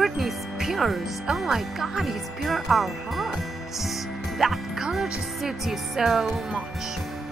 Britney Spears. Oh my god, you spear our hearts. That color just suits you so much.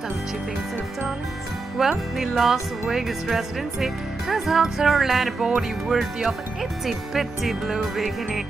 Don't you think so, darlings? Well, the Las Vegas residency has helped her land a body worthy of itty bitty blue bikini.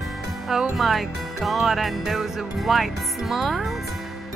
Oh my god, and those white smiles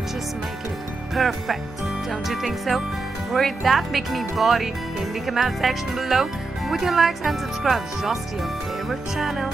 just make it perfect. Don't you think so? Rate that bikini body in the comment section below with your likes and subscribe just to your favorite channel.